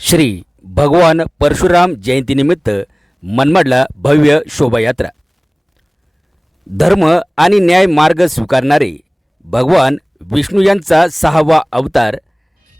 श्री भगवान परशुराम जयंतीनिमित्त मनमाडला भव्य शोभायात्रा. धर्म आणि न्याय मार्ग स्वीकारणारे भगवान विष्णू यांचा सहावा अवतार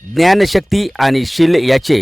ज्ञानशक्ती आणि शील याचे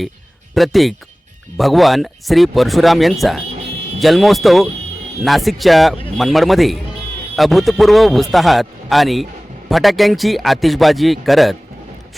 प्रतीक भगवान श्री परशुराम यांचा जन्मोत्सव नाशिकच्या मनमाडमध्ये अभूतपूर्व उत्साहात आणि फटाक्यांची आतिषबाजी करत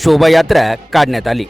शोभायात्रा काढण्यात आली.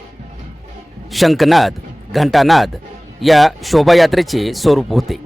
शंखनाद घंटानाद या शोभायात्रेचे स्वरूप होते.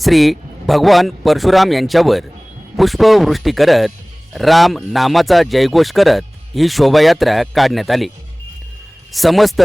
श्री भगवान परशुराम यांच्यावर पुष्पवृष्टी करत राम नामाचा जयघोष करत ही शोभायात्रा काढण्यात आली. समस्त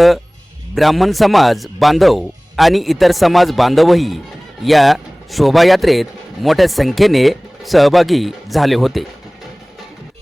ब्राह्मण समाज बांधव आणि इतर समाज बांधवही या शोभायात्रेत मोठ्या संख्येने सहभागी झाले होते.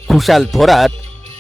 खुशाल थोरात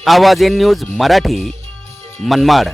आवाज एन न्यूज मराठी मनमाड.